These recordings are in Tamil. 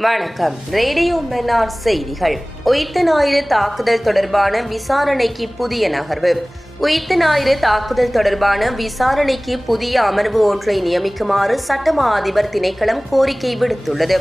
வணக்கம். ரேடியோ மெனார் செய்திகள். உயிர்த்த ஞாயிறு தாக்குதல் தொடர்பான விசாரணைக்கு புதிய நகர்வு. உயிர்த்த ஞாயிறு தாக்குதல் தொடர்பான விசாரணைக்கு புதிய அமர்வு ஒன்றை நியமிக்குமாறு சட்டமா அதிபர் திணைக்களம் கோரிக்கை விடுத்துள்ளது.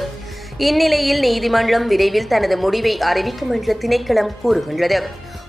இந்நிலையில் நீதிமன்றம் விரைவில் தனது முடிவை அறிவிக்கும் என்று திணைக்களம் கூறுகின்றது.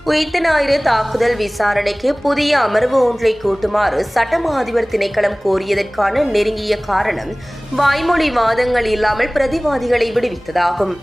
உயிர்த்த ஞாயிறு தாக்குதல் விசாரணைக்கு புதிய அமர்வு ஒன்றை கூட்டுமாறு சட்டமா அதிபர் திணைக்களம் கோரியதற்கான நெருங்கிய காரணம் வாய்மொழி வாதங்கள் இல்லாமல் பிரதிவாதிகளை விடுவித்ததாகும்.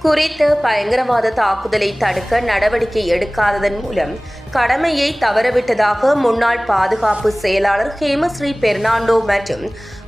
குறித்த பயங்கரவாத தாக்குதலை தடுக்க நடவடிக்கை எடுக்காததன் மூலம் கடமையை தவறவிட்டதாக முன்னாள் பாதுகாப்பு செயலாளர் ஹேமஸ்ரீ பெர்னாண்டோ மற்றும்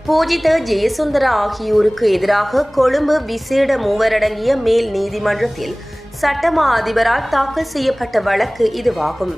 பூஜித ஜெயசுந்தர ஆகியோருக்கு எதிராக கொழும்பு விசேட மூவரடங்கிய மேல் நீதிமன்றத்தில் சட்டமா அதிபரால் தாக்கல் செய்யப்பட்ட வழக்கு இதுவாகும்.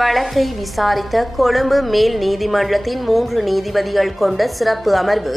வழக்கை விசாரித்த கொழும்பு மேல் நீதிமன்றத்தின் மூன்று நீதிபதிகள் கொண்ட சிறப்பு அமர்வு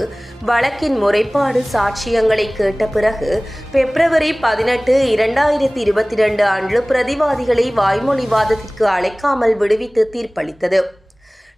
வழக்கின் முறைப்பாடு சாட்சியங்களை கேட்ட பிறகு பிப்ரவரி பதினெட்டு இரண்டாயிரத்தி இருபத்தி இரண்டு அன்று பிரதிவாதிகளை வாய்மொழிவாதத்திற்கு அழைக்காமல் விடுவித்து தீர்ப்பளித்தது.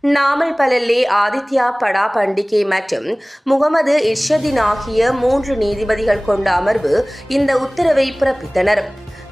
நாமல் பலல்லே ஆதித்யா படா பண்டிகே மற்றும் முகமது இர்ஷதின் ஆகிய மூன்று நீதிபதிகள் கொண்ட அமர்வு இந்த உத்தரவை பிறப்பித்தனர்.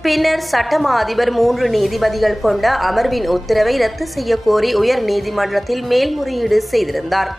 பின்னர் சட்டமா அதிபர் மூன்று நீதிபதிகள் கொண்ட அமர்வின் உத்தரவை ரத்து செய்ய கோரி உயர் நீதிமன்றத்தில் மேல்முறையீடு செய்திருந்தார்.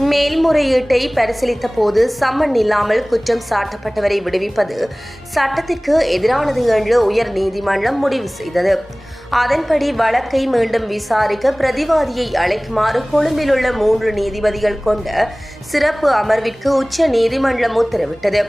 மேல்முறையீட்டை பரிசீலித்த போது சம்மன் இல்லாமல் குற்றம் சாட்டப்பட்டவரை விடுவிப்பது சட்டத்திற்கு எதிரானது என்று உயர் நீதிமன்றம் முடிவு செய்தது. அதன்படி வழக்கை மீண்டும் விசாரிக்க பிரதிவாதியை அழைக்குமாறு கொழும்பில் உள்ள மூன்று நீதிபதிகள் கொண்ட சிறப்பு அமர்விற்கு உச்ச நீதிமன்றம் உத்தரவிட்டது.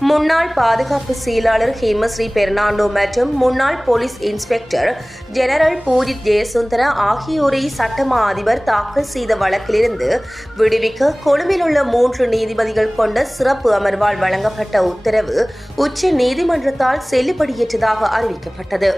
முன்னாள் பாதுகாப்பு செயலாளர் ஹேமஸ்ரீ பெர்னாண்டோ மற்றும் முன்னாள் police inspector general Pujith Jayasundara ஆகியோரை சட்டமா அதிபர் தாக்கல் செய்த வழக்கிலிருந்து விடுவிக்க கொழும்பில் உள்ள மூன்று நீதிபதிகள் கொண்ட சிறப்பு அமர்வால் வழங்கப்பட்ட உத்தரவு உச்ச நீதிமன்றத்தால் செல்லுபடியற்றதாக அறிவிக்கப்பட்டது.